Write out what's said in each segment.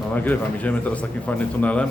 No nagrywam, idziemy teraz takim fajnym tunelem,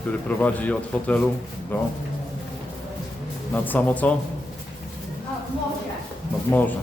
który prowadzi od hotelu do... Nad samo co? Nad morze.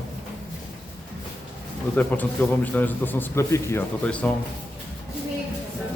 Tutaj początkowo myślałem, że to są sklepiki, a tutaj są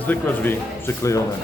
zwykłe drzwi przyklejone.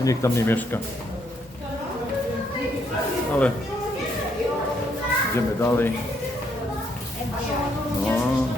I nikt tam nie mieszka. Ale idziemy dalej. No.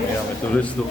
Mijamy turystów.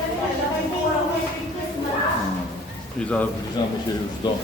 I zbliżamy się już do,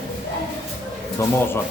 do morza.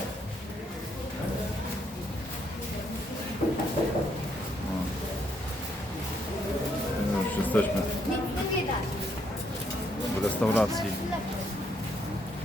No. Już jesteśmy w restauracji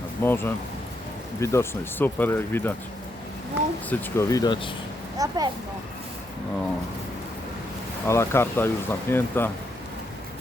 nad morzem. Widoczność super, jak widać. No, Syćko widać. na pewno. No. A la karta już zamknięta.